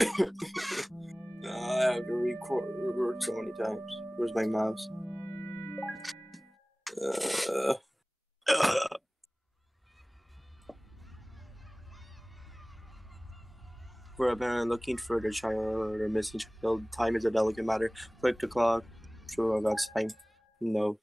I have to record so many times. Where's my mouse? Uh, uh. For a looking for the child or missing child, time is a delicate matter. Click the clock. Sure, that's time. No.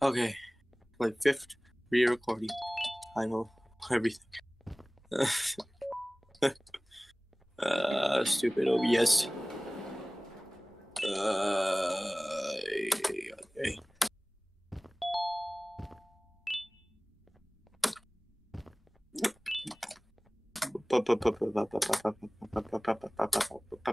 Okay. Like fifth re-recording. I know everything. uh, stupid OBS. Uh, okay.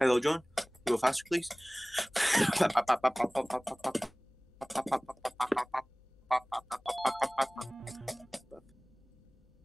Hello, John. Go faster, please.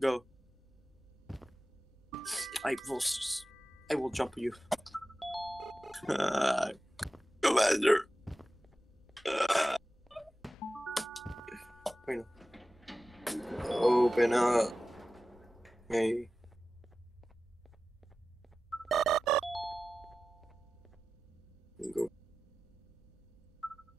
Go. I will. I will jump you. Uh, faster. Uh. Open up. Hey.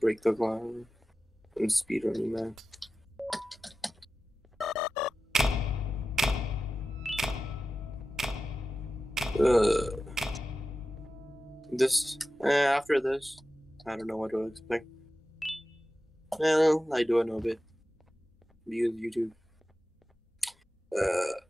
Break the line. I'm speedrunning, man. Uh, this eh, after this, I don't know what to expect. Well, I do know a bit. Use YouTube. Uh,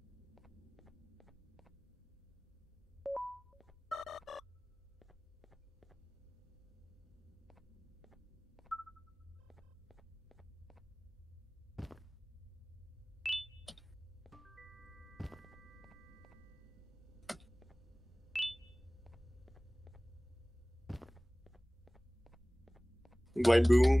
Blind boom.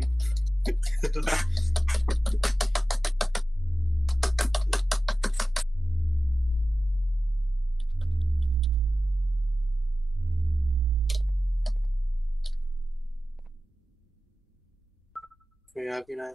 You happy now?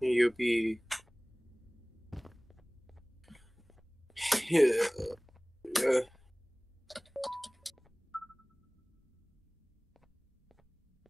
You'll be. Yeah.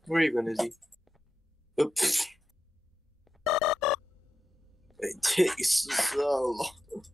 Where even is he? Oops. It takes so long.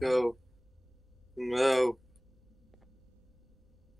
Go. No.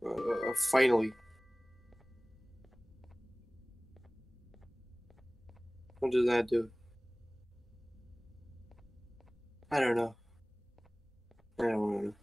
Uh, finally. What does that do? I don't know. I don't know.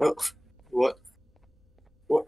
Oh, what? What?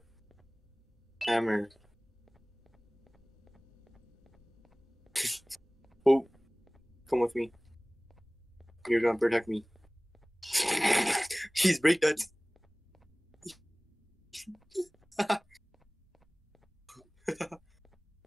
Hammer. oh, come with me. You're gonna protect me. He's break that.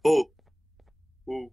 Oh. Oh,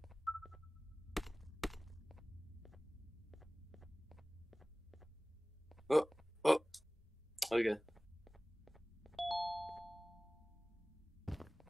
oh. Okay.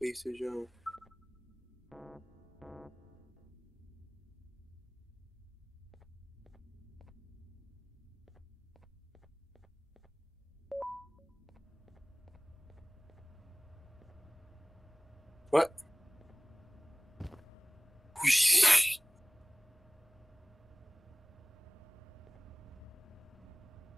Basic jump.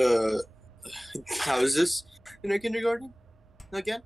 How is this in a kindergarten again?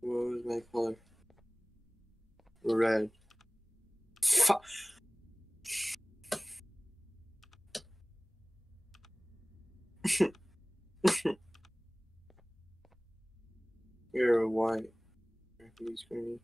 Whoa. Where's my color? Red. Fuck. You're white. Green.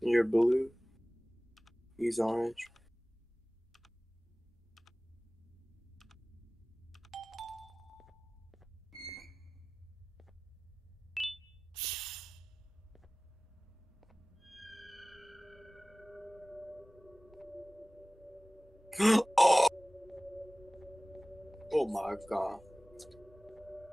You're blue. He's orange.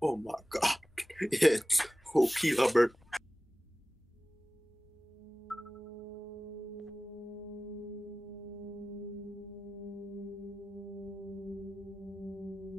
Oh my god. It's OP Lover.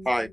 Hi.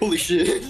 Holy shit.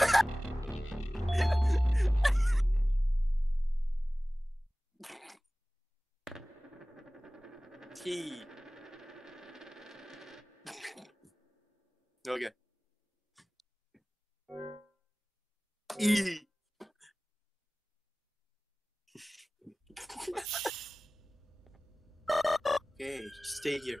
Okay, stay here.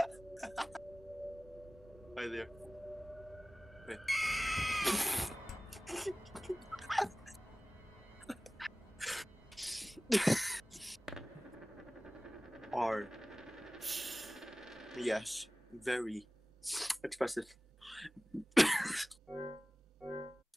Hi there. Wait. R. Yes, very expressive.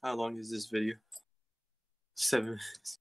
How long is this video? Seven minutes.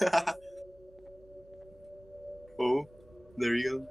Oh, there you go.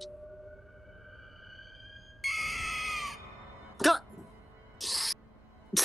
Cut.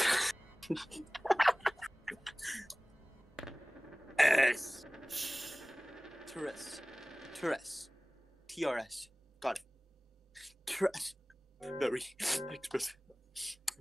S. Turres. Turres. TRS. Got it. Turres. Very expressive.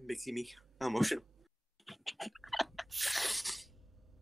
Making me emotional.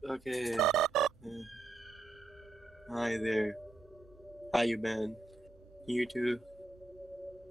okay. Uh, Hi there. How you been? You too.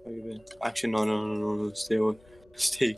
How you been? Actually, no, no, no, no, no. Stay on. Stay.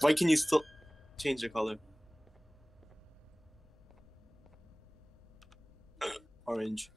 Why can you still change the color? Orange.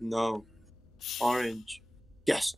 No. Orange. Yes.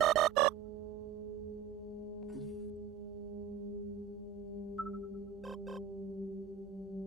Hi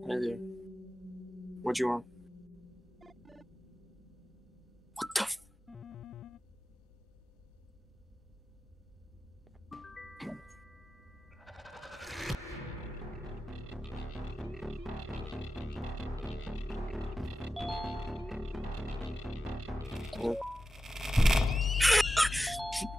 there. What do you want?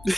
You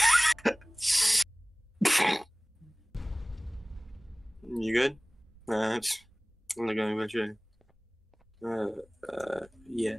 good? Uh, I'm not gonna eventually. Uh, uh, yeah.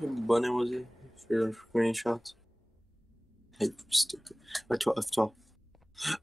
Bunny was it? For screenshots. Stupid. I twelve.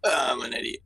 I'm an idiot.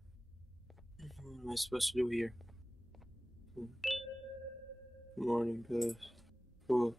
What am I supposed to do here? Morning pass. Cool.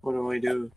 What do I do?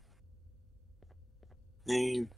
Name.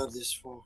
Got this far.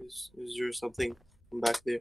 Is, is there something back there?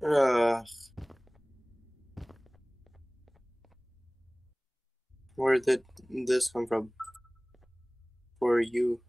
Uh, where did this come from? For you.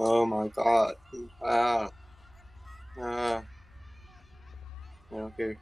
Oh my god. Ah. Ah. Don't care.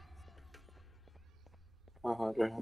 Uh-huh, uh-huh.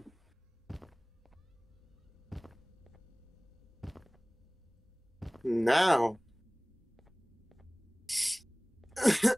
Now.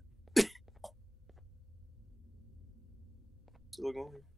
Still going.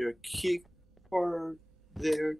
Your key card there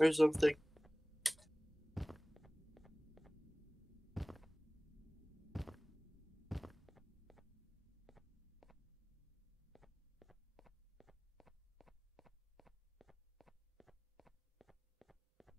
or something.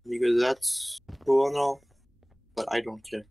Because that's cool and all, but I don't care.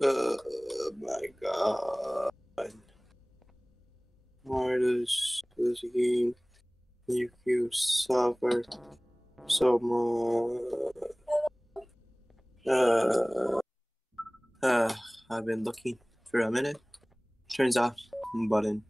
Uh, my god. Why does this game make you suffer so much? Uh, uh, I've been looking for a minute. Turns off button.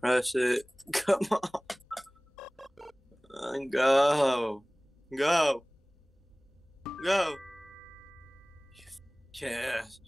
Press it. Come on. Go. Go. Go. Yes.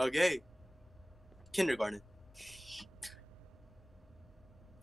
okay. Kindergarten.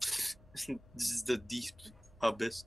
this is the deep abyss.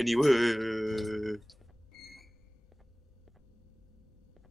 Anyway?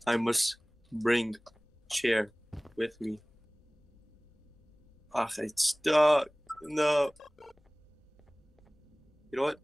I must bring chair with me. Ah, it's stuck. No. You know what?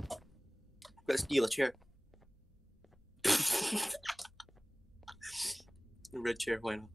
Let's steal a chair. Red chair, why not?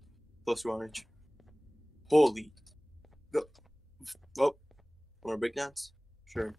To orange. Holy. Oh. Wanna break dance? Sure.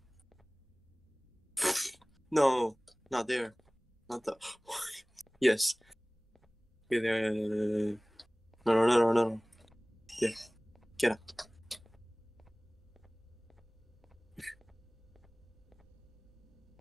No, not there. Not the. yes. Okay, there. No, no, no, no, no. There. Get up.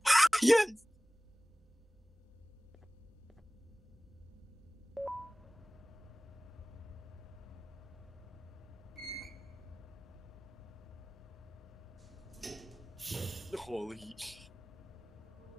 yes! Holy.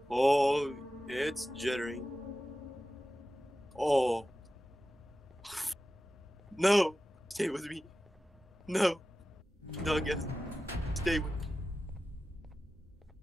Oh, it's jittering. Oh. No! Stay with me. No. Again. Stay with me.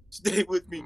Stay with me.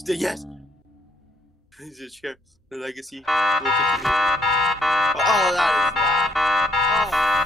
Stay, yes! Is it chair? The legacy. Oh, that is. Oh,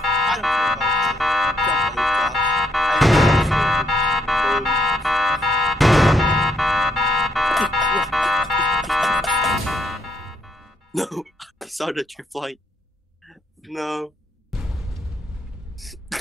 No, I saw that you're flying. No.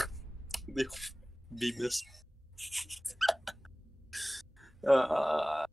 Be missed. uh, uh,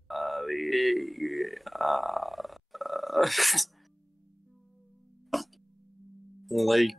like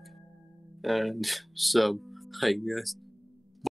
and so I guess